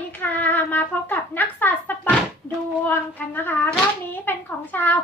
ดีค่ะ มาพบกับนักสัตว์สะบัดดวงกันนะคะ รอบนี้เป็นของชาว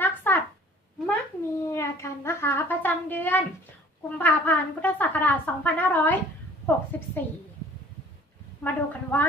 นักสัตว์มักเมียกันนะคะ ประจำเดือนกุมภาพันธ์พุทธศักราช 2564 มาดูกันว่า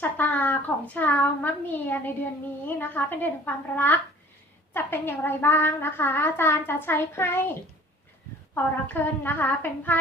ชะตาของชาวมักเมียในเดือนนี้นะคะ เป็นเดือนแห่งความรัก จะเป็นอย่างไรบ้างนะคะ อาจารย์จะใช้ไพ่ออราเคิลนะคะ เป็นไพ่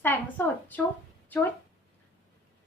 แสงสดชุดชุด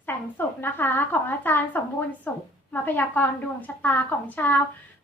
แสงสุขนะคะ ของอาจารย์สมบูรณ์สุข มาพยากรณ์ดวงชะตาของชาว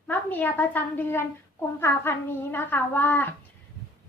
มักเมียประจำเดือนกุมภาพันธ์นี้นะคะว่า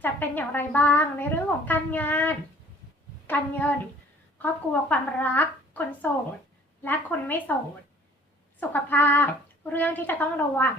จะเป็นอย่างไรบ้างในเรื่องของการงาน การเงิน ครอบครัวความรัก คนโสดและคนไม่โสดสุขภาพ เรื่องที่จะต้องระวัง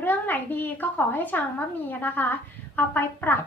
เรื่องไหนดีก็ขอให้ชาวมะเมียนะคะ เอาไปปรับ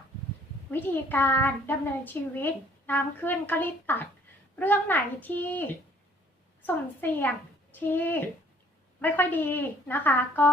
วิธีการดำเนินชีวิต น้ำขึ้นก็รีบตัดเรื่องไหนที่ สุ่มเสี่ยงที่ไม่ค่อยดีนะคะ ก็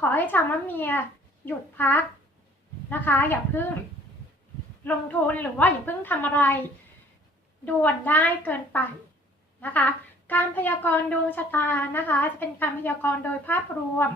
ขอให้ชาวมะเมียหยุดพักนะคะ อย่าเพิ่งลงทุนหรือว่าอย่าเพิ่งทำอะไรด่วนได้เกินไปนะคะ การพยากรณ์ดวงชะตานะคะ จะเป็นการพยากรณ์โดยภาพรวม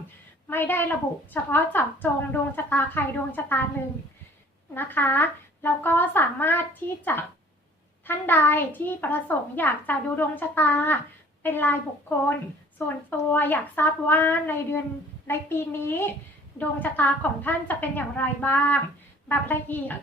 ไม่ได้ระบุเฉพาะเจาะจงดวงชะตาใครดวงชะตาหนึ่งนะคะแล้วก็สามารถที่จะท่านใดที่ประสงค์อยากจะดูดวงชะตา เป็นรายบุคคล ส่วนตัวอยากทราบว่าในเดือนในปีนี้ ดวงชะตาของท่านจะเป็นอย่างไรบ้าง แบบละเอียด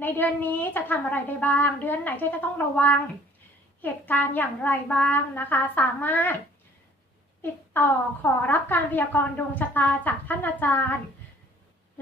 ในเดือนนี้จะทำอะไรได้บ้าง เดือนไหนที่จะต้องระวัง เหตุการณ์อย่างไรบ้างนะคะ สามารถ ติดต่อขอรับการพยากรณ์ดวงชะตาจากท่านอาจารย์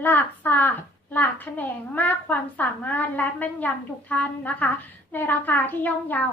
หลากศาสตร์หลากแขนงมากความสามารถและแม่นยำทุกท่านนะคะ ในราคาที่ย่อมเยา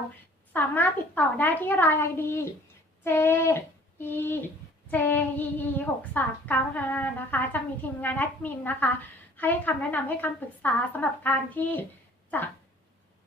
สามารถติดต่อได้ที่ราย ID J E J E E 6 3 9 5นะคะ จะมีทีมงานแอดมินนะคะ ให้คำแนะนำให้คำปรึกษาสำหรับการที่จะ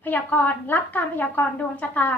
พยากรณ์รับการพยากรณ์ดวงชะตา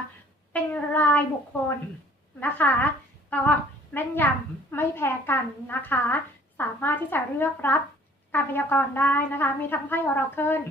เป็นรายบุคคลนะคะก็แม่นยำไม่แพ้กันนะคะ สามารถที่จะเลือกรับการพยากรณ์ได้นะคะ มีทั้งไพ่ออราเคิล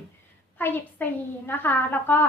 ไพ่ยิปซีนะคะ แล้วก็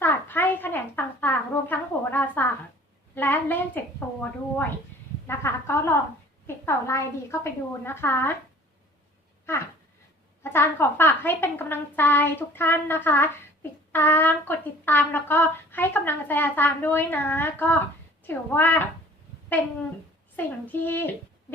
ศาสตร์ไพ่แขนงต่างๆ รวมทั้งโหราศาสตร์ และเลขเจ็ดตัวด้วยนะคะ ก็ลองติดต่อไลน์ดีเข้าไปดูนะคะค่ะอาจารย์ขอฝากให้เป็นกำลังใจทุกท่านนะคะ ติดตามกดติดตามแล้วก็ให้กำลังใจอาจารย์ด้วยนะ ก็ถือว่าเป็นสิ่งที่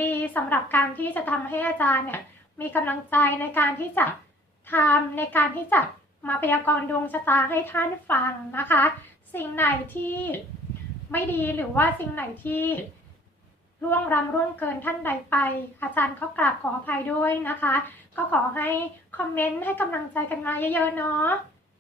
ดีสำหรับการที่จะทำให้อาจารย์เนี่ยมีกำลังใจในการที่จะทำในการที่จะ มาพยากรณ์ดวงชะตาให้ท่านฟังนะคะ สิ่งไหนที่ไม่ดีหรือว่าสิ่งไหนที่ร่วงรำร่วงเกินท่านใดไป อาจารย์เขากราบขออภัยด้วยนะคะ ก็ขอให้คอมเมนต์ให้กำลังใจกันมาเยอะๆเนาะ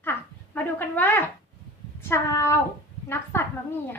ค่ะ มาดูกันว่า ชาวนักสัตว์มะเมีย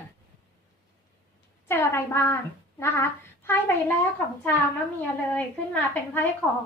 เจออะไรบ้างนะคะไพ่ใบแรกของชาวมะเมียเลยขึ้นมาเป็นไพ่ของ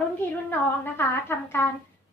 รุ่นพี่รุ่นน้องนะคะทำการ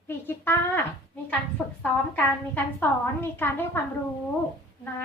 ดีกีตาร์มีการฝึกซ้อมกันมีการสอนมีการให้ความรู้นะ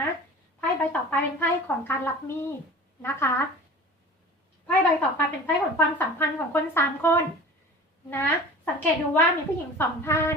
ไพ่ใบต่อไปเป็นไพ่ของการรับมีดนะคะไพ่ใบต่อไปเป็นไพ่ของความสัมพันธ์ของคนสามคนนะ สังเกตดูว่ามีผู้หญิงสองท่าน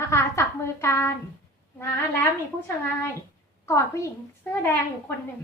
นะคะ จับมือกันนะแล้วมีผู้ชายกอดผู้หญิงเสื้อแดงอยู่คนหนึ่ง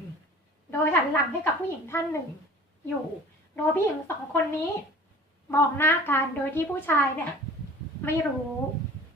โดยหันหลังให้กับผู้หญิงท่านหนึ่ง อยู่โดยผู้หญิงสองคนนี้ มองหน้ากันโดยที่ผู้ชายเนี่ยไม่รู้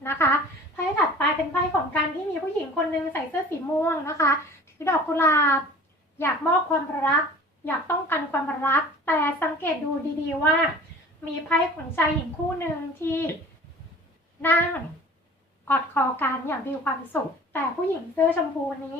นะคะไพ่ถัดไปเป็นไพ่ของการที่มีผู้หญิงคนหนึ่งใส่เสื้อสีม่วงนะคะถือดอกกุหลาบ อยากมอบความรัก อยากต้องการความรัก แต่สังเกตดูดีๆว่า มีไพ่ของชายหญิงคู่หนึ่งที่นั่งกอดคอกันอย่างมีความสุข แต่ผู้หญิงเสื้อชมพูนี้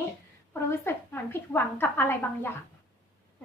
รู้สึกเหมือนผิดหวังกับอะไรบางอย่าง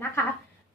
นะคะ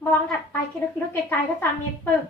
มองถัดไปลึกๆไกลๆก็จะมีตึก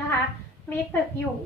นะคะ มีตึกอยู่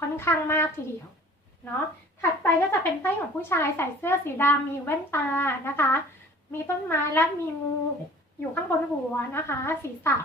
ค่อนข้างมากทีเดียวเนาะถัดไปก็จะเป็นไพ่ของผู้ชายใส่เสื้อสีดำมีแว่นตานะคะ มีต้นไม้และมีงูอยู่ข้างบนหัวนะคะ ศีรษะ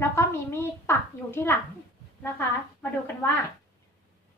แล้วก็มีมีดปักอยู่ที่หลังนะคะ มาดูกันว่า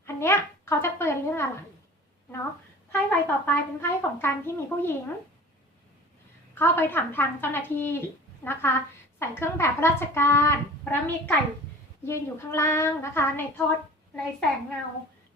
อันเนี้ยเขาจะเตือนเรื่องอะไรเนาะไพ่ใบต่อไปเป็นไพ่ของการที่มีผู้หญิง เข้าไปถามทางเจ้าหน้าที่นะคะ ใส่เครื่องแบบราชการ แล้วมีไก่ ยืนอยู่ข้างล่างนะคะ ในโทษในแสงเงา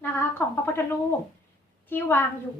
นะคะ ของพระพุทธรูปที่วางอยู่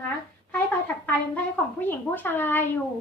นะไพ่ใบถัดไปเป็นไพ่ของผู้หญิงผู้ชายอยู่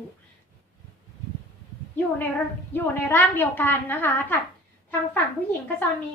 อยู่ในอยู่ในร่างเดียวกันนะคะ ถัดทางฝั่งผู้หญิงก็จะมี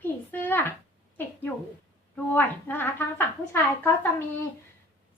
ผีเสื้อติดอยู่ด้วยนะคะทางฝั่งผู้ชายก็จะมี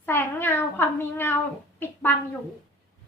แสงเงาความมีเงาปิดบังอยู่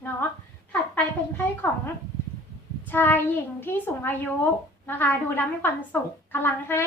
เนาะถัดไปเป็นไพ่ของชายหญิงที่สูงอายุ นะคะ ดูแล้วมีความสุขกำลังให้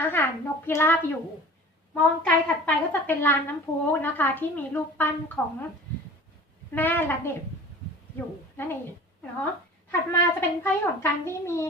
อาหารนกพิราบอยู่ มองไกลถัดไปก็จะเป็นลานน้ำพุนะคะ ที่มีรูปปั้นของแม่และเด็กอยู่นั่นเองเนาะถัดมาจะเป็นไพ่ของการที่มี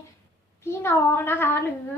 พี่น้องนะคะ หรือ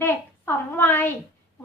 เด็กสองวัย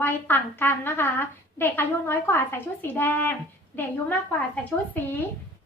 วัยต่างกันนะคะ เด็กอายุน้อยกว่าใส่ชุดสีแดง เด็กอายุมากกว่าใส่ชุดสี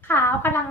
ขาวกำลัง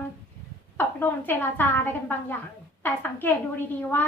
ตกลงเจราจาอะไรกันบางอย่าง แต่สังเกตดูดีๆว่า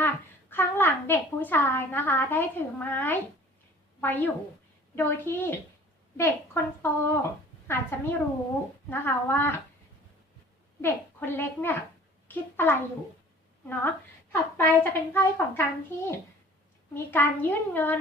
ข้างหลังเด็กผู้ชายนะคะ ได้ถือไม้ไว้อยู่ โดยที่เด็กคนโตอาจจะไม่รู้นะคะว่า เด็กคนเล็กเนี่ยคิดอะไรอยู่เนาะถัดไปจะเป็นไพ่ของการที่มีการยื่นเงิน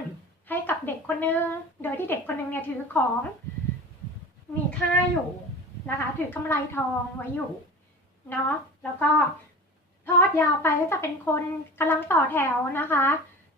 ให้กับเด็กคนนึง โดยที่เด็กคนนึงเนี่ยถือของมีค่าอยู่นะคะ ถือกำไรทองไว้อยู่เนาะแล้วก็ ทอดยาวไปก็จะเป็นคนกำลังต่อแถวนะคะ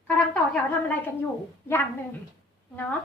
กำลังต่อแถวทำอะไรกันอยู่อย่างหนึ่งเนาะ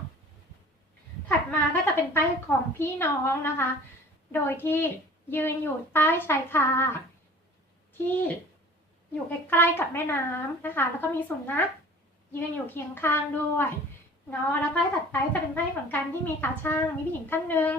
ถัดมาก็จะเป็นป้ายของพี่น้องนะคะ โดยที่ยืนอยู่ใต้ชายคาที่อยู่ใกล้ๆกับแม่น้ำนะคะ แล้วก็มีสุนัขยืนอยู่เคียงข้างด้วยเนาะแล้วไพ่ถัดไปจะเป็นไพ่ของการที่มีตาช่างมีผู้หญิงท่านหนึ่ง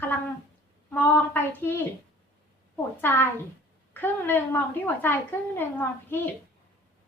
กำลังมองไปที่หัวใจ ครึ่งหนึ่งมองที่หัวใจ ครึ่งหนึ่งมองไปที่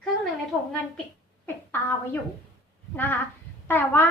ครึ่งหนึ่งในถุงเงินปิดปิดตาไว้อยู่นะคะ แต่ว่า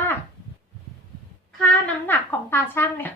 ค่าน้ำหนักของตาช่างเนี่ย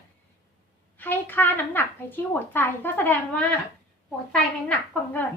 ให้ค่าน้ำหนักไปที่หัวใจก็แสดงว่าหัวใจในนหนักกว่าเงิน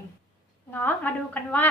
เนาะมาดูกันว่า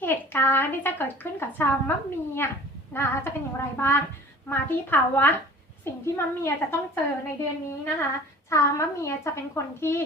เหตุการณ์ที่จะเกิดขึ้นกับชาวมะเมียนะคะจะเป็นอย่างไรบ้าง มาที่ภาวะ สิ่งที่มะเมียจะต้องเจอในเดือนนี้นะคะ ชาวมะเมียจะเป็นคนที่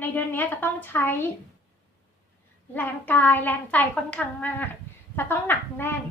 ในเดือนนี้จะต้องใช้ แรงกายแรงใจค่อนข้างมาก จะต้องหนักแน่น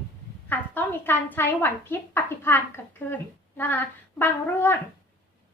อาจจะต้องมีการใช้ไหวพริบปฏิภาณเกิดขึ้นนะคะบางเรื่อง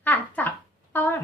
อาจจะต้อง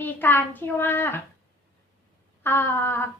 มีการที่ว่า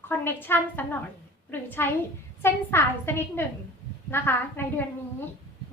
คอนเน็ชันสักหน่อย หรือใช้เส้นสายสักนิดหนึ่งนะคะ ในเดือนนี้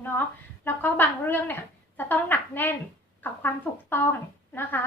เนาะแล้วก็บางเรื่องเนี่ยจะต้องหนักแน่นกับความถูกต้องนะคะ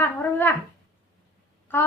บางเรื่อง ก็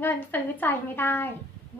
เงินซื้อใจไม่ได้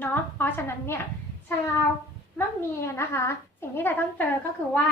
เนาะเพราะฉะนั้นเนี่ยชาวมักมีนะคะ สิ่งที่จะต้องเจอก็คือว่า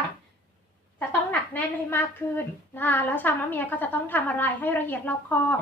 จะต้องหนักแน่นให้มากขึ้นนะคะแล้วชาวมะเมียก็จะต้องทำอะไรให้ละเอียดรอบคอบ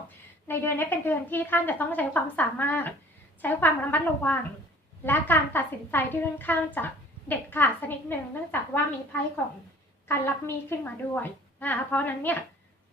ในเดือนนี้เป็นเดือนที่ท่านจะต้องใช้ความสามารถ ใช้ความระมัดระวัง และการตัดสินใจที่ค่อนข้างจะเด็ดขาดสนิดหนึ่งเนื่องจากว่ามีไพ่ของการรับมีขึ้นมาด้วยนะคะเพราะนั้นเนี่ย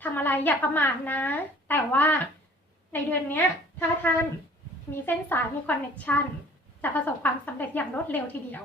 ทำอะไรอย่าประมาทนะ แต่ว่า ในเดือนนี้ถ้าท่านมีเส้นสายมีคอนเนคชันจะประสบความสำเร็จอย่างรวดเร็วทีเดียว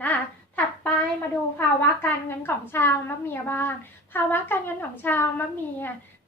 นะคะถัดไปมาดูภาวะการเงินของชาวมะเมียบ้าง ภาวะการเงินของชาวมะเมีย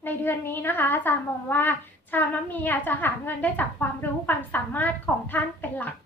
ในเดือนนี้นะคะ อาจารย์มองว่าชาวมะเมียจะหาเงินได้จากความรู้ความสามารถของท่านเป็นหลัก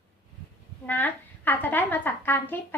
นะ อาจจะได้มาจากการที่ไป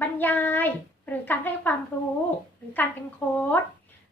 บรรยาย หรือการให้ความรู้ หรือการเป็นโค้ด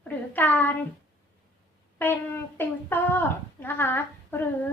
หรือการ เป็นติวเตอร์นะคะ หรือ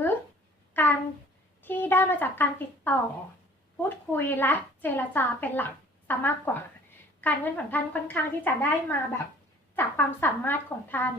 การที่ได้มาจากการติดต่อ พูดคุยและเจรจาเป็นหลักซะมากกว่า การเงินของท่านค่อนข้างที่จะได้มาแบบจากความสามารถของท่าน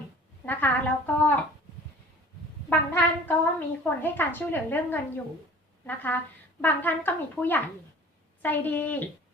นะคะ แล้วก็ บางท่านก็มีคนให้การช่วยเหลือเรื่องเงินอยู่นะคะ บางท่านก็มีผู้ใหญ่ใจดี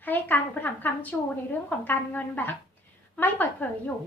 ให้การอุปถัมภ์คำชูในเรื่องของการเงินแบบ ไม่เปิดเผยอยู่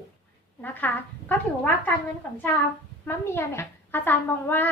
นะคะ ก็ถือว่าการเงินของชาวมะเมียเนี่ย อาจารย์มองว่า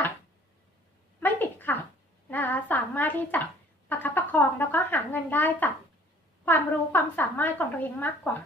ไม่ติดขัดนะคะสามารถที่จะประคับประคองแล้วก็หาเงินได้จากความรู้ความสามารถของตัวเองมากกว่า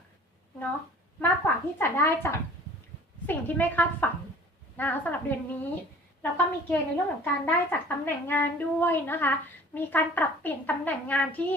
เนาะมากกว่าที่จะได้จากสิ่งที่ไม่คาดฝันนะคะสำหรับเดือนนี้แล้วก็มีเกณฑ์ในเรื่องของการได้จากตำแหน่งงานด้วยนะคะ มีการปรับเปลี่ยนตำแหน่งงานที่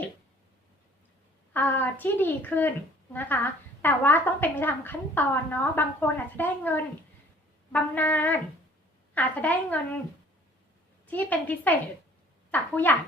ที่ดีขึ้นนะคะ แต่ว่าต้องเป็นไปตามขั้นตอนเนาะบางคนอาจจะได้เงินบำนาญอาจจะได้เงินที่เป็นพิเศษจากผู้ใหญ่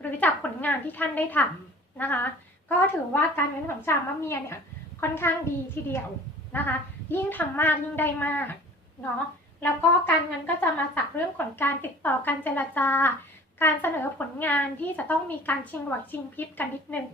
หรือจากผลงานที่ท่านได้ทำนะคะ ก็ถือว่าการเงินของชาวมะเมียเนี่ยค่อนข้างดีทีเดียวนะคะ ยิ่งทำมากยิ่งได้มากเนาะแล้วก็การเงินก็จะมาจากเรื่องของการติดต่อการเจรจา การเสนอผลงานที่จะต้องมีการชิงไหวชิงพริบกันนิดหนึ่ง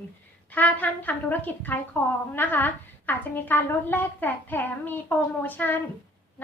ถ้าท่านทำธุรกิจขายของนะคะ อาจจะมีการลดแลกแจกแถมมีโปรโมชั่น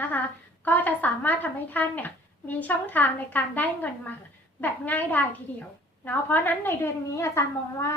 นะคะ ก็จะสามารถทำให้ท่านเนี่ยมีช่องทางในการได้เงินมา แบบง่ายดายทีเดียวเนาะเพราะนั้นในเดือนนี้อาจารย์มองว่า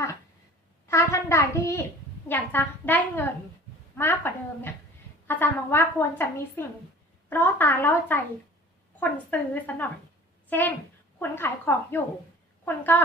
ถ้าท่านใดที่อยากจะได้เงินมากกว่าเดิมเนี่ยอาจารย์มองว่าควรจะมีสิ่งล่อตาล่อใจคนซื้อสหน่อย เช่น คุณขายของอยู่ คุณก็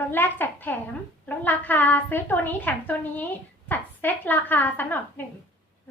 ลดแลกแจกแถมลดราคาซื้อตัวนี้แถมตัวนี้จัดเซตราคาสนอดหนึ่ง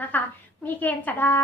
นะคะ มีเกณฑ์จะได้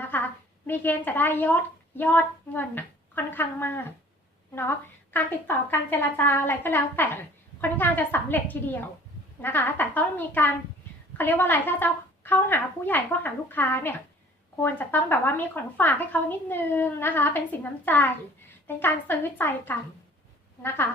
นะคะ มีเกณฑ์จะได้ยอดยอดเงินค่อนข้างมากเนาะการติดต่อการเจรจาอะไรก็แล้วแต่ค่อนข้างจะสำเร็จทีเดียวนะคะ แต่ต้องมีการเขาเรียกว่าอะไรถ้าจะเข้าหาผู้ใหญ่เข้าหาลูกค้าเนี่ยควรจะต้องแบบว่ามีของฝากให้เขานิดนึงนะคะ เป็นสินน้ำใจ เป็นการซื้อใจกันนะคะ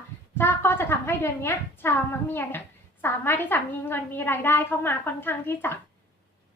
ก็จะทำให้เดือนนี้ชาวมะเมียเนี่ยสามารถที่จะมีเงินมีรายได้เข้ามาค่อนข้างที่จะ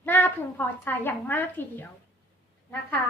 น่าพึงพอใจอย่างมากทีเดียวนะคะ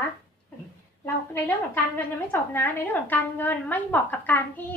เราในเรื่องของการเงินยังไม่จบนะ ในเรื่องของการเงินไม่บอกกับการที่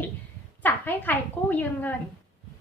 จะให้ใครกู้ยืมเงิน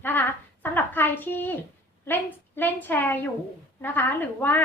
นะคะสำหรับใครที่เล่นเล่นแชร์อยู่นะคะ หรือว่า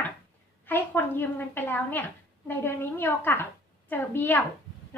ให้คนยืมเงินไปแล้วเนี่ย ในเดือนนี้มีโอกาสเจอเบี้ยว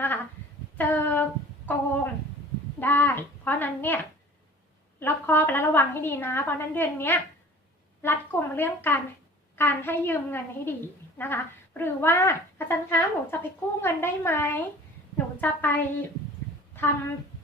นะคะ เจอโกง ได้ เพราะนั้นเนี่ยรอบคอบและระวังให้ดีนะ เพราะนั้นเดือนเนี้ยรัดกลุ่มเรื่องการการให้ยืมเงินให้ดีนะคะ หรือว่าอาจารย์คะหนูจะไปกู้เงินได้ไหมหนูจะไปท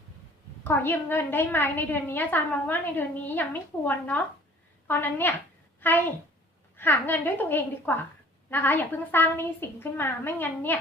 ำขอยืมเงินได้ไหมในเดือนนี้อาจารย์มองว่าในเดือนนี้ยังไม่ควรเนาะเพราะนั้นเนี่ยให้หาเงินด้วยตัวเองดีกว่านะคะ อย่าเพิ่งสร้างหนี้สินขึ้นมาไม่งั้นเนี่ย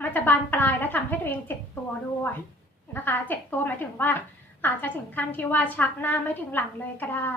มันจะบานปลายและทำให้ตัวเองเจ็บตัวด้วย นะคะเจ็บตัวหมายถึงว่าอาจจะถึงขั้นที่ว่าชักหน้าไม่ถึงหลังเลยก็ได้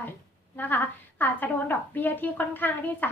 นะคะ อาจจะโดนดอกเบี้ยที่ค่อนข้างที่จะ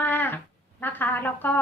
มากนะคะ แล้วก็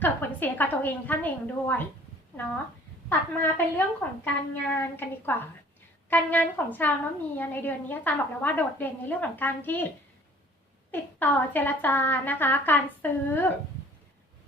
เกิดผลเสียกับตัวเองท่านเองด้วยเนาะตัดมาเป็นเรื่องของการงานกันดีกว่า การงานของชาวมะเมียในเดือนนี้อาจารย์บอกแล้วว่าโดดเด่นในเรื่องของการที่ติดต่อเจรจานะคะ การซื้อ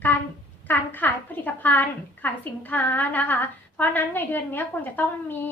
การการขายผลิตภัณฑ์ ขายสินค้านะคะเพ ราะนั้นในเดือนนี้คุณจะต้องมี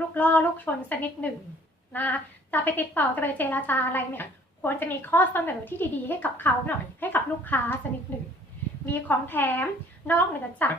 ลูกล่อลูกชนสักนิดหนึ่งนะคะจะไปติดต่อจะไปเจรจาอะไรเนี่ย ควรจะมีข้อเสนอที่ดีๆ ให้กับเขาหน่อย ให้กับลูกค้าสักนิดหนึ่ง มีของแถมนอกเหนือจาก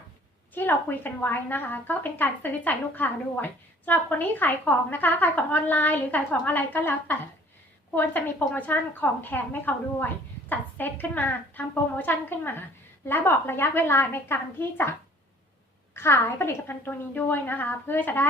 ที่เราคุยกันไว้นะคะ ก็เป็นการซื้อใจลูกค้าด้วยสำหรับคนที่ขายของนะคะขายของออนไลน์หรือขายของอะไรก็แล้วแต่ ควรจะมีโปรโมชั่นของแถมให้เขาด้วย จัดเซตขึ้นมาทำโปรโมชั่นขึ้นมา และบอกระยะเวลาในการที่จะ ขายผลิตภัณฑ์ตัวนี้ด้วยนะคะ เพื่อจะได้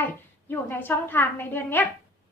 อยู่ในช่องทางในเดือนเนี้ย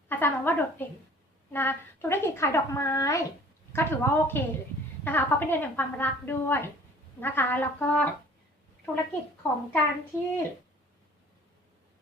อาจารย์มองว่าโดดเด่นนะธุรกิจขายดอกไม้ ก็ถือว่าโอเคนะคะเพราะเป็นเดือนแห่งความรักด้วยนะคะ แล้วก็ธุรกิจของการที่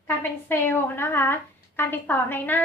การเป็นเซลล์นะคะ การติดต่อในหน้า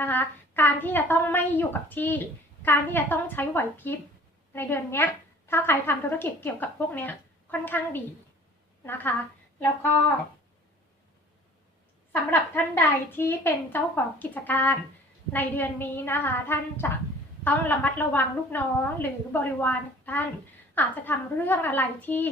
นะคะ การที่จะต้องไม่อยู่กับที่ การที่จะต้องใช้ไหวพริบในเดือนเนี้ยถ้าใครทำธุรกิจเกี่ยวกับพวกเนี้ยค่อนข้างดีนะคะ แล้วก็สำหรับท่านใดที่เป็นเจ้าของกิจการในเดือนนี้นะคะ ท่านจะต้องระมัดระวังลูกน้องหรือบริวารท่านอาจจะทำเรื่องอะไรที่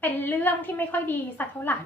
เป็นเรื่องที่ไม่ค่อยดีสักเท่าไหร่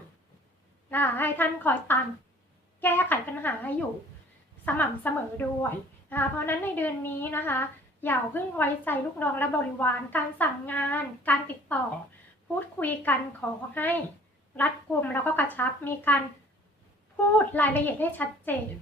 นะคะให้ท่านคอยตามแก้ไขปัญหาให้อยู่สม่ำเสมอด้วยนะคะเพราะฉะนั้นในเดือนนี้นะคะ อย่าเพิ่งไว้ใจลูกน้องและบริวารการสั่งงาน การติดต่อ พูดคุยกันขอให้ รัดกุมแล้วก็กระชับ มีการพูดรายละเอียดให้ชัดเจน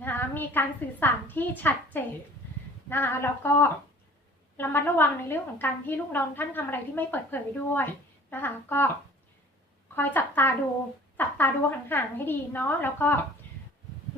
นะคะมีการสื่อสารที่ชัดเจนนะคะแล้วก็ระมัดระวังในเรื่องของการที่ลูกน้องท่านทำอะไรที่ไม่เปิดเผยด้วยนะคะก็คอยจับตาดูจับตาดูห่างๆให้ดีเนาะแล้วก็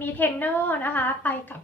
มีเทรนเนอร์นะคะ ไปกับ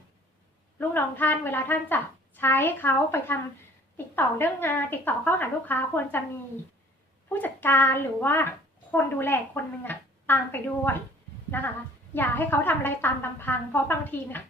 ลูกน้องท่าน เวลาท่านจะใช้เขาไปทำติดต่อเรื่องงาน ติดต่อเข้าหาลูกค้าควรจะมีผู้จัดการหรือว่า คนดูแลคนหนึ่งอะตามไปด้วยนะคะ อย่าให้เขาทำอะไรตามลำพัง เพราะบางทีเนี่ย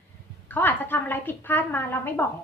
เขาอาจจะทำอะไรผิดพลาดมาแล้วไม่บอก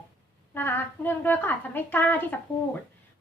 นะคะ เนื่องด้วยก็อาจจะไม่กล้าที่จะพูด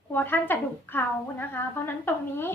กลัวท่านจะดุเขานะคะ เพราะนั้นตรงนี้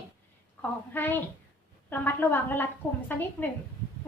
ขอให้ระมัดระวังและรัดกุมสักนิดหนึ่ง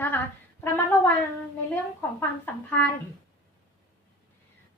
นะคะระมัดระวังในเรื่องของความสัมพันธ์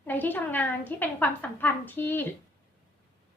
ในที่ทำงานที่เป็นความสัมพันธ์ที่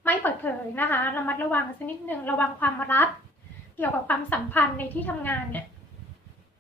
ไม่เปิดเผยนะคะระมัดระวังสักนิดหนึ่งระวังความลับ เกี่ยวกับความสัมพันธ์ในที่ทำงานเนี่ย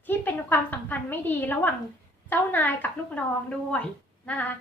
ที่เป็นความสัมพันธ์ไม่ดีระหว่างเจ้านายกับลูกน้องด้วยนะคะ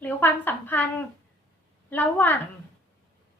หรือความสัมพันธ์ระหว่าง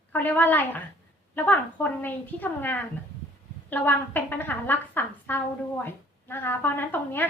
เขาเรียกว่าอะไรอะระหว่างคนในที่ทำงานอะระวังเป็นปัญหารักสามเศร้าด้วยนะคะ เพราะฉะนั้นตรงเนี้ย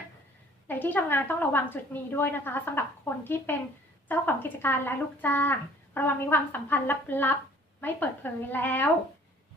ในที่ทำงานต้องระวังจุดนี้ด้วยนะคะสำหรับคนที่เป็นเจ้าของกิจการและลูกจ้าง ระวังมีความสัมพันธ์ลับๆไม่เปิดเผยแล้ว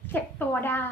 เจ็บตัวได้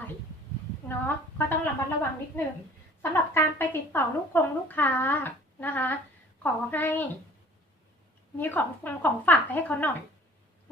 เนาะก็ต้องระมัดระวังนิดหนึ่งสำหรับการไปติดต่อลูกคงลูกค้านะคะ ขอให้ มีของฟงของฝากไปให้เขาหน่อย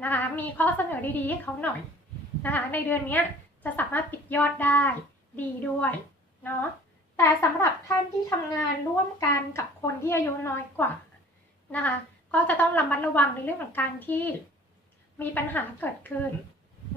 นะคะ มีข้อเสนอดีๆให้เขาหน่อยนะคะ ในเดือนเนี้ยจะสามารถปิดยอดได้ดีด้วยเนาะแต่สำหรับท่านที่ทำงานร่วมกันกับคนที่อายุน้อยกว่านะคะ ก็จะต้องระมัดระวังในเรื่องของการที่มีปัญหาเกิดขึ้น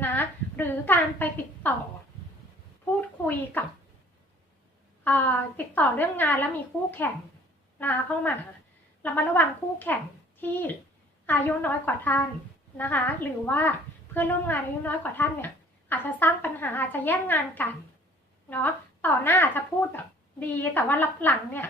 นะ หรือการไปติดต่อ พูดคุยกับติดต่อเรื่องงานแล้วมีคู่แข่งนะคะเข้ามาเระมัดระวังคู่แข่งที่อายุน้อยกว่าท่านนะคะ หรือว่าเพื่อนร่วมงานอายุน้อยกว่าท่านเนี่ย อาจจะสร้างปัญหาอาจจะแย่งงานกันเนาะต่อหน้าอาจจะพูดแบบดีแต่ว่ารับหลังเนี่ย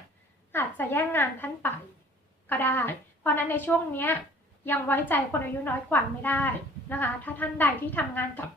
อาจจะแย่งงานท่านไปก็ได้ เพราะนั้นในช่วงเนี้ยยังไว้ใจคนอายุน้อยกว่าไม่ได้นะคะ ถ้าท่านใดที่ทำงานกับ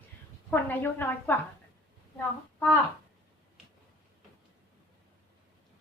คนอายุน้อยกว่า นาะก็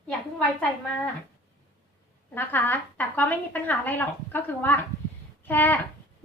อย่าเพิ่งไว้ใจมากนะคะ แต่ก็ไม่มีปัญหาอะไรหรอกก็คือว่า แค่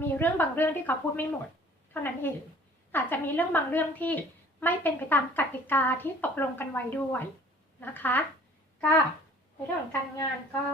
มีเรื่องบางเรื่องที่เขาพูดไม่หมด เท่านั้นเองอาจจะมีเรื่องบางเรื่องที่ไม่เป็นไปตามกติกาที่ตกลงกันไว้ด้วยนะคะ ก็ในเรื่องของการงานก็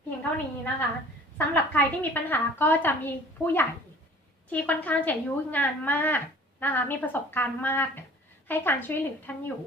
เพียงเท่านี้นะคะสำหรับใครที่มีปัญหาก็จะมีผู้ใหญ่ที่ค่อนข้างจะอายุงานมาก นะคะมีประสบการณ์มากให้การช่วยเหลือท่านอยู่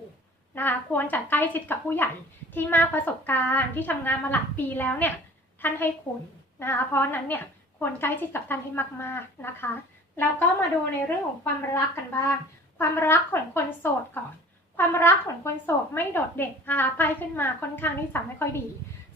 นะคะควรจะใกล้ชิดกับผู้ใหญ่ที่มากประสบการณ์ที่ทำงานมาหลายปีแล้วเนี่ยท่านให้คุณนะคะเพราะนั้นเนี่ยควรใกล้ชิดกับท่านให้มากๆนะคะแล้วก็มาดูในเรื่องของความรักกันบ้าง ความรักของคนโสดก่อน ความรักของคนโสดไม่โดดเด่นอาไพ่ขึ้นมาค่อนข้างที่จะไม่ค่อยดี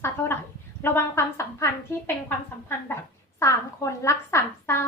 สักเท่าไหร่ ระวังความสัมพันธ์ที่เป็นความสัมพันธ์แบบสามคนรักสามเศร้า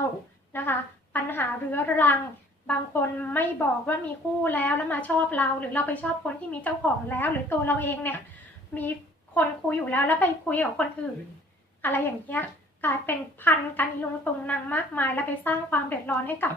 นะคะ ปัญหาเรื้อรัง บางคนไม่บอกว่ามีคู่แล้วแล้วมาชอบเรา หรือเราไปชอบคนที่มีเจ้าของแล้ว หรือตัวเราเองเนี่ย มีคนคุยอยู่แล้วแล้วไปคุยกับคนอื่น อะไรอย่างเงี้ยกลายเป็นพันกันอีลุงตุงนางมากมาย แล้วไปสร้างความเดือดร้อนให้กับ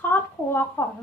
ครอบครัวของ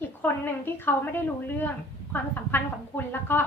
อีกคนหนึ่งที่เขาไม่ได้รู้เรื่องความสัมพันธ์ของคุณแล้วก็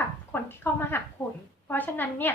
กับคนที่เข้ามาหาคุณ เพราะฉะนั้นเนี่ย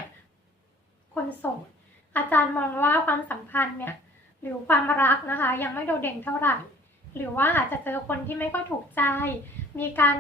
คนโสดอาจารย์มองว่าความสัมพันธ์เนี่ย หรือความรักนะคะ ยังไม่โดดเด่นเท่าไหร่ หรือว่าอาจจะเจอคนที่ไม่ค่อยถูกใจ มีการ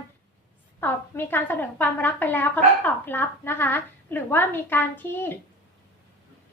ตอบมีการเสนอความรักไปแล้วเขาไม่ตอบรับนะคะ หรือว่ามีการที่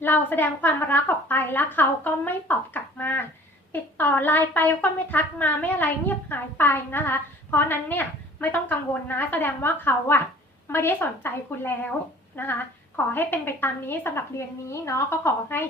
เราแสดงความรักออกไปแล้วเขาก็ไม่ตอบกลับมา ติดต่อไลน์ไปก็ไม่ทักมาไม่อะไรเงียบหายไปนะคะ เพราะนั้นเนี่ยไม่ต้องกังวลนะ แสดงว่าเขาอะไม่ได้สนใจคุณแล้วนะคะ ขอให้เป็นไปตามนี้สำหรับเดือนนี้เนาะก็ขอให้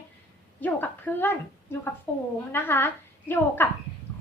อยู่กับเพื่อน อยู่กับฝูงนะคะ อยู่กับ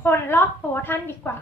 คนรอบตัวท่านดีกว่า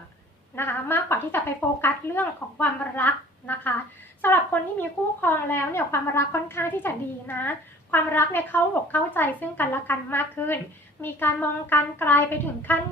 นะคะ มากกว่าที่จะไปโฟกัสเรื่องของความรักนะคะสำหรับคนที่มีคู่ครองแล้วเนี่ยความรักค่อนข้างที่จะดีนะ ความรักเนี่ยเข้าอกเข้าใจซึ่งกันและกันมากขึ้น มีการมองการไกลไปถึงขั้น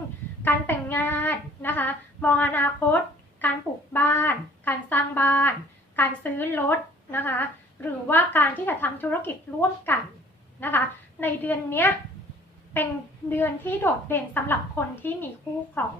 การแต่งงานนะคะ มองอนาคต การปลูกบ้าน การสร้างบ้าน การซื้อรถนะคะ หรือว่าการที่จะทำธุรกิจร่วมกันนะคะ ในเดือนเนี้ยเป็นเดือนที่โดดเด่นสำหรับคนที่มีคู่ครอง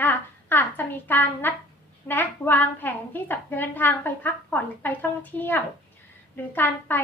นะคะอาจจะมีการนัดแนะวางแผนที่จะเดินทางไปพักผ่อนหรือไปท่องเที่ยว หรือการไป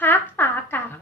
พักตากอากาศ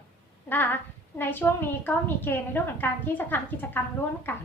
นะคะในช่วงนี้ก็มีเกณฑ์ในเรื่องของการที่จะทำกิจกรรมร่วมกัน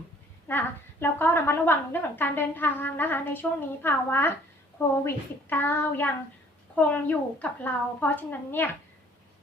นะคะแล้วก็ระมัดระวังในเรื่องของการเดินทางนะคะ ในช่วงนี้ภาวะโควิด -19 ยังคงอยู่กับเรา เพราะฉะนั้นเนี่ย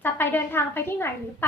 จะไปเดินทางไปที่ไหนหรือไป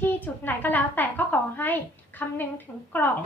ที่จุดไหนก็แล้ว แต่ก็ขอให้คำนึงถึงกรอบ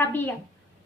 ระเบียบ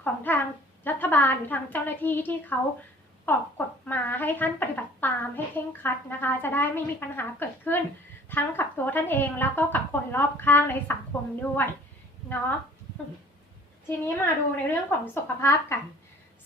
ของทางรัฐบาลหรือทางเจ้าหน้าที่ที่เขาออกกฎมาให้ท่านปฏิบัติตามให้เคร่งครัดนะคะ จะได้ไม่มีปัญหาเกิดขึ้น ทั้งกับตัวท่านเองแล้วก็กับคนรอบข้างในสังคมด้วยเนาะทีนี้มาดูในเรื่องของสุขภาพกัน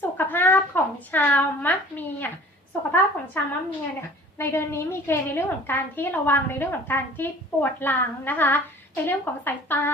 สุขภาพของชาวมักมีอะสุขภาพของชาวมักมีเนี่ย ในเดือนนี้มีเกณฑ์ในเรื่องของการที่ระวังในเรื่องของการที่ปวดหลังนะคะ ในเรื่องของสายตา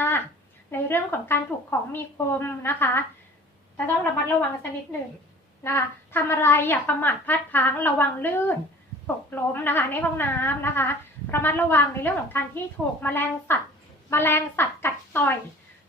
ในเรื่องของการถูกของมีคมนะคะจะต้องระมัดระวังสักนิดหนึ่งนะคะทำอะไรอย่าประมาทพลาดพลั้งระวังลื่นตกล้มนะคะในห้องน้ำนะคะ ระมัดระวังในเรื่องของการที่ถูกแมลงสัตว์แมลงสัตว์กัดต่อย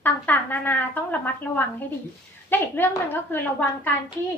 ต่างๆ นานาต้องระมัดระวังให้ดี และอีกเรื่องหนึ่งก็คือระวังการที่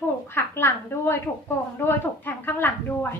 ถูกหักหลังด้วย ถูกโกงด้วย ถูกแทงข้างหลังด้วย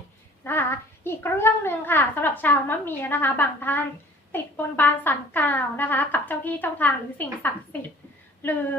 นะคะ อีกเรื่องหนึ่งค่ะสำหรับชาวมะเมียนะคะ บางท่านติดบนบานสันกล่าวนะคะ กับเจ้าที่เจ้าทางหรือสิ่งศักดิ์สิทธิ์หรือ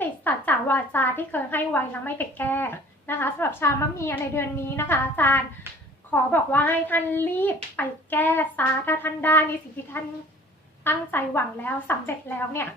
ติดสัจจาวาจาที่เคยให้ไว้แล้วไม่ไปแก้นะคะสำหรับชาวมะเมียในเดือนนี้นะคะ อาจารย์ขอบอกว่าให้ท่านรีบไปแก้ซะถ้าท่านได้ในสิ่งที่ท่านตั้งใจหวังแล้วสำเร็จแล้วเนี่ย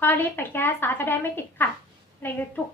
ก็รีบไปแก้ซะจะได้ไม่ติดขัด ใน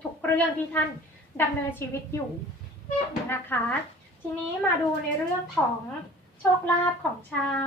ทุกๆเรื่องที่ท่านดำเนินชีวิตอยู่นะคะ ทีนี้มาดูในเรื่องของโชคลาภของชาว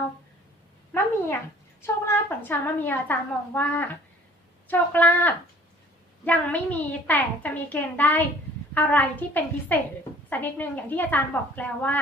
มะเมียโชคลาภของชาวมะเมียอาจารย์มองว่า โชคลาภยังไม่มีแต่จะมีเกณฑ์ได้อะไรที่เป็นพิเศษสักนิดนึงอย่างที่อาจารย์บอกแล้วว่า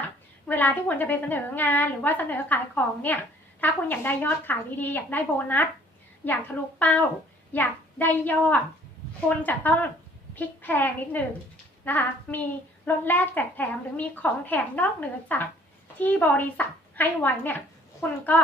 เวลาที่คุณจะไปเสนองาน หรือว่าเสนอขายของเนี่ยถ้าคุณอยากได้ยอดขายดีๆ อยากได้โบนัส อยากทะลุเป้า อยากได้ยอด คุณจะต้องพลิกแพลงนิดหนึ่งนะคะ มีลดแลกแจกแถมหรือมีของแถมนอกเหนือจากที่บริษัทให้ไว้เนี่ย คุณก็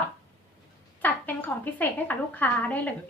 จัดเป็นของพิเศษให้กับลูกค้าได้เลย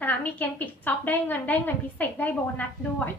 นะคะ มีเกณฑ์ปิดจ็อบได้เงินได้เงินพิเศษได้โบนัสด้วย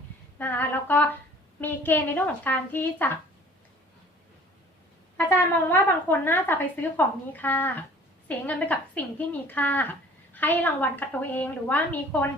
นะคะ แล้วก็มีเกณฑ์ในเรื่องของการที่จะ อาจารย์มองว่าบางคนน่าจะไปซื้อของมีค่า เสียเงินไปกับสิ่งที่มีค่า ให้รางวัลกับตัวเองหรือว่ามีคน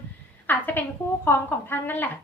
อาจจะเป็นคู่ครองของท่านนั่นแหละ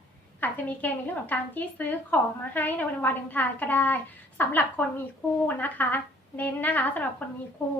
อาจจะมีเกณฑ์ในเรื่องของการที่ซื้อของมาให้ในวันวาเลนไทน์ก็ได้สำหรับคนมีคู่นะคะ เน้นนะคะสำหรับคนมีคู่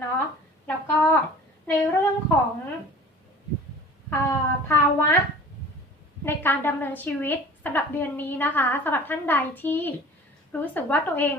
เนาะแล้วก็ในเรื่องของอาภาวะในการดำเนินชีวิตสำหรับเดือนนี้นะคะสำหรับท่านใดที่รู้สึกว่าตัวเอง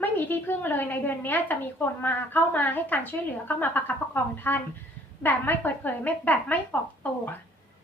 ไม่มีที่พึ่งเลยในเดือนนี้จะมีคนมาเข้ามาให้การช่วยเหลือเข้ามาประคับประคองท่าน แบบไม่เปิดเผยไม่แบบไม่ออกตัว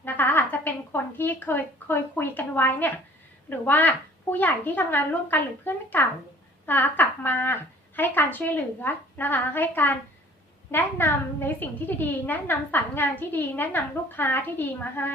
นะคะ อาจจะเป็นคนที่เคยเคยคุยกันไว้เนี่ย หรือว่าผู้ใหญ่ที่ทำงานร่วมกันหรือเพื่อนเก่านะคะกลับมาให้การช่วยเหลือนะคะ ให้การแนะนำในสิ่งที่ดี แนะนำสายงานที่ดี แนะนำลูกค้าที่ดีมาให้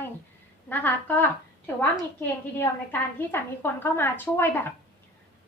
นะคะ ก็ถือว่ามีเกณฑ์ทีเดียวในการที่จะมีคนเข้ามาช่วยแบบ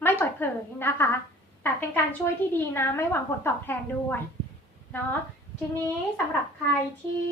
ไม่เปิดเผยนะคะ แต่เป็นการช่วยที่ดีนะ ไม่หวังผลตอบแทนด้วยเนาะ ทีนี้สำหรับใครที่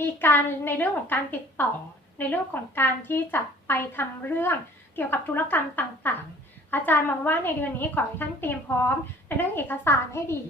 มีการในเรื่องของการติดต่อ ในเรื่องของการที่จะไปทำเรื่องเกี่ยวกับธุรกรรมต่างๆ อาจารย์มองว่าในเดือนนี้ขอให้ท่านเตรียมพร้อม ในเรื่องเอกสารให้ดี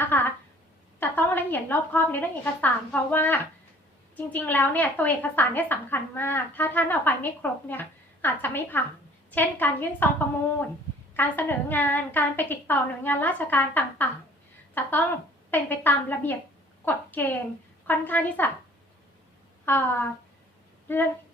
นะคะ จะต้องละเอียดรอบคอบในเรื่องเอกสาร เพราะว่าจริง ๆ แล้วเนี่ยตัวเอกสารเนี่ยสำคัญมาก ถ้าท่านเอาไปไม่ครบเนี่ยอาจจะไม่ผ่าน เช่น การยื่นซองประมูล การเสนองาน การไปติดต่อหน่วยงานราชการต่างๆ จะต้องเป็นไปตามระเบียบกฎเกณฑ์ค่อนข้างที่จะ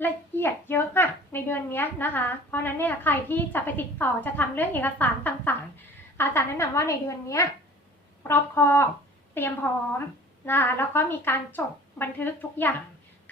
ละเอียดเยอะอะในเดือนนี้นะคะ เพราะนั้นเนี่ยใครที่จะไปติดต่อจะทำเรื่องเอกสารต่างๆ อาจารย์แนะนำว่าในเดือนนี้รอบคอบเตรียมพร้อมนะคะแล้วก็มีการจดบันทึกทุกอย่าง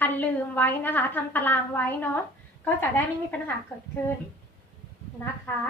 กันลืมไว้นะคะทำตารางไว้เนาะก็จะได้ไม่มีปัญหาเกิดขึ้นนะคะ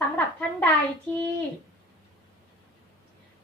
สำหรับท่านใดที่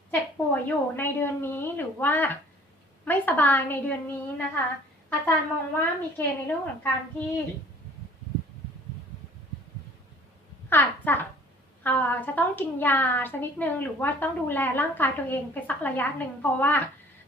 เจ็บป่วยอยู่ในเดือนนี้หรือว่าไม่สบายในเดือนนี้นะคะ อาจารย์มองว่ามีเกณฑ์ในเรื่องของการที่อาจจะจะต้องกินยาชนิดหนึ่งหรือว่าต้องดูแลร่างกายตัวเองไปสักระยะหนึ่งเพราะว่า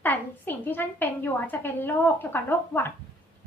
แต่สิ่งที่ท่านเป็นอยู่อาจจะเป็นโรคเกี่ยวกับโรคหวัด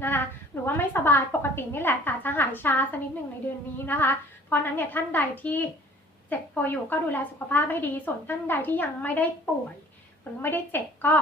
นะคะหรือว่าไม่สบายปกตินี่แหละแต่จะหายช้าสักนิดหนึ่งในเดือนนี้นะคะ เพราะนั้นเนี่ยท่านใดที่เจ็บป่วยอยู่ก็ดูแลสุขภาพให้ดี ส่วนท่านใดที่ยังไม่ได้ป่วยหรือไม่ได้เจ็บก็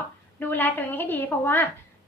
ดูแลตัวเองให้ดี เพราะว่า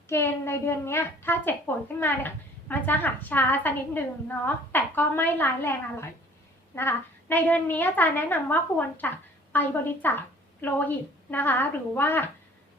เกณฑ์ในเดือนนี้ถ้าเจ็บป่วยขึ้นมาเนี่ยมันจะหายช้าสักนิดหนึ่งเนาะแต่ก็ไม่ร้ายแรงอะไรนะคะ ในเดือนนี้อาจารย์แนะนำว่าควรจะไปบริจาคโลหิตนะคะ หรือว่า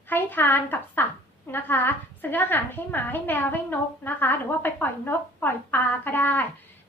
ให้ทานกับสัตว์ นะคะ ซื้ออาหารให้หมาให้แมวให้นกนะคะ หรือว่าไปปล่อยนกปล่อยปลาก็ได้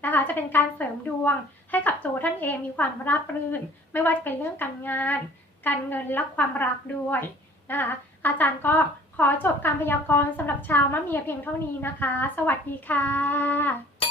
นะคะ จะเป็นการเสริมดวงให้กับตัวท่านเองมีความราบรื่น ไม่ว่าจะเป็นเรื่องการงาน การเงินและความรักด้วยนะคะอาจารย์ก็ขอจบการพยากรณ์สำหรับชาวมะเมียเพียงเท่านี้นะคะ สวัสดีค่ะ